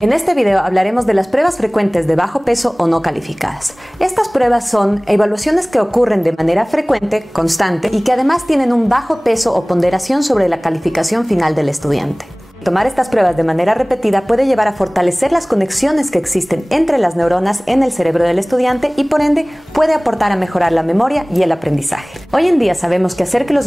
En este video hablaremos de las pruebas frecuentes de bajo peso o no calificadas. Estas pruebas son evaluaciones que ocurren de manera frecuente, constante y que además tienen un bajo peso o ponderación sobre la calificación final del estudiante. Tomar estas pruebas de manera repetida puede llevar a fortalecer las conexiones que existen entre las neuronas en el cerebro del estudiante y por ende puede aportar a mejorar la memoria y el aprendizaje. Hoy en día sabemos que hacer que los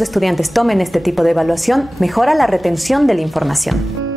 estudiantes tomen este tipo de evaluación mejora la retención de la información.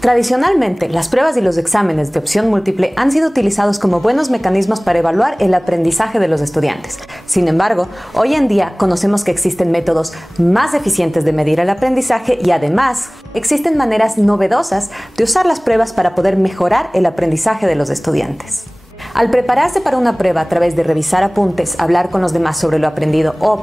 Tradicionalmente, las pruebas y los exámenes de opción múltiple han sido utilizados como buenos mecanismos para evaluar el aprendizaje de los estudiantes. Sin embargo, hoy en día conocemos que existen métodos más eficientes de medir el aprendizaje y además existen maneras novedosas de usar las pruebas para poder mejorar el aprendizaje de los estudiantes. Al prepararse para una prueba a través de revisar apuntes, hablar con los demás sobre lo aprendido o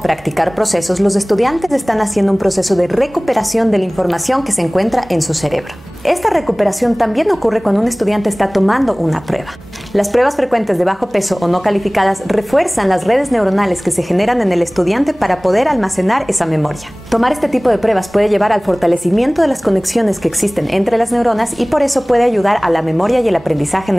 practicar procesos, los estudiantes están haciendo un proceso de recuperación de la información que se encuentra en su cerebro. Esta recuperación también ocurre cuando un estudiante está tomando una prueba. Las pruebas frecuentes de bajo peso o no calificadas refuerzan las redes neuronales que se generan en el estudiante para poder almacenar esa memoria. Tomar este tipo de pruebas puede llevar al fortalecimiento de las conexiones que existen entre las neuronas y por eso puede ayudar a la memoria y el aprendizaje en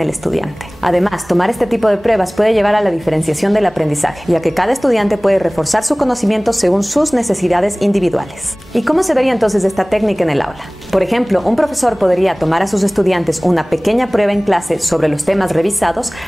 el estudiante. Además, tomar este tipo de pruebas puede llevar a la diferenciación del aprendizaje, ya que cada estudiante puede reforzar su conocimiento según sus necesidades individuales. ¿Y cómo se vería entonces esta técnica en el aula? Por ejemplo, un profesor podría tomar a sus estudiantes una pequeña prueba en clase sobre los temas revisados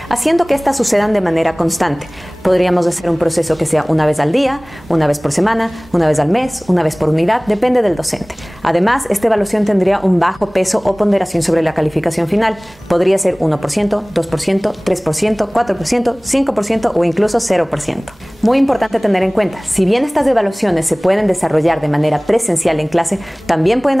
haciendo que éstas sucedan de manera constante. Podríamos hacer un proceso que sea una vez al día, una vez por semana, una vez al mes, una vez por unidad, depende del docente. Además, esta evaluación tendría un bajo peso o ponderación sobre la calificación final. Podría ser 1%, 2%, 3%, 4%, 5% o incluso 0%. Muy importante tener en cuenta, si bien estas evaluaciones se pueden desarrollar de manera presencial en clase, también pueden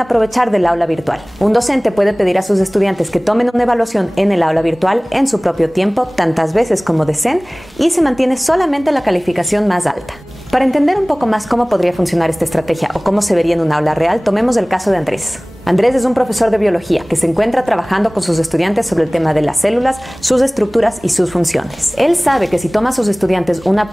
aprovechar del aula virtual. Un docente puede pedir a sus estudiantes que tomen una evaluación en el aula virtual en su propio tiempo tantas veces como deseen y se mantiene solamente la calificación más alta. Para entender un poco más cómo podría funcionar esta estrategia o cómo se vería en una aula real, tomemos el caso de Andrés. Andrés es un profesor de biología que se encuentra trabajando con sus estudiantes sobre el tema de las células, sus estructuras y sus funciones. Él sabe que si toma a sus estudiantes una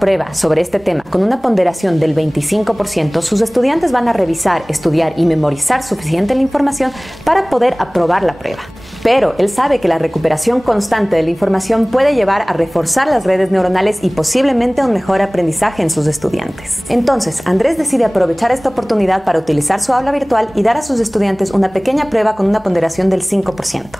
prueba sobre este tema con una ponderación del 25%, sus estudiantes van a revisar, estudiar y memorizar suficiente la información para poder aprobar la prueba. Pero él sabe que la recuperación constante de la información puede llevar a reforzar las redes neuronales y posiblemente un mejor aprendizaje en sus estudiantes. Entonces, Andrés decide aprovechar esta oportunidad para utilizar su aula virtual y dar a sus estudiantes una pequeña prueba con una ponderación del 5%.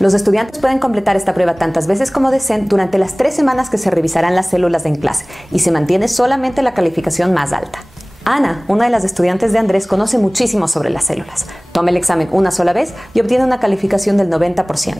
Los estudiantes pueden completar esta prueba tantas veces como deseen durante las tres semanas que se revisarán las células en clase y se mantiene solamente la calificación más alta. Ana, una de las estudiantes de Andrés, conoce muchísimo sobre las células. Toma el examen una sola vez y obtiene una calificación del 90%.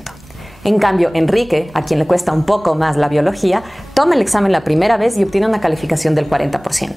En cambio, Enrique, a quien le cuesta un poco más la biología, toma el examen la primera vez y obtiene una calificación del 40%.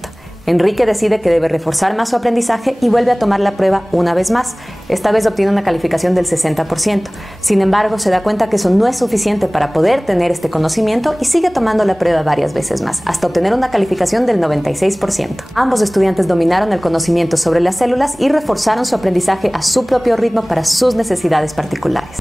Enrique decide que debe reforzar más su aprendizaje y vuelve a tomar la prueba una vez más. Esta vez obtiene una calificación del 60%. Sin embargo, se da cuenta que eso no es suficiente para poder tener este conocimiento y sigue tomando la prueba varias veces más, hasta obtener una calificación del 96%. Ambos estudiantes dominaron el conocimiento sobre las células y reforzaron su aprendizaje a su propio ritmo para sus necesidades particulares.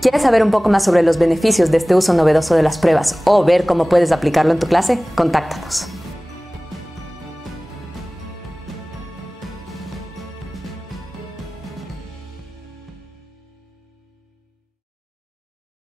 ¿Quieres saber un poco más sobre los beneficios de este uso novedoso de las pruebas o ver cómo puedes aplicarlo en tu clase? Contáctanos.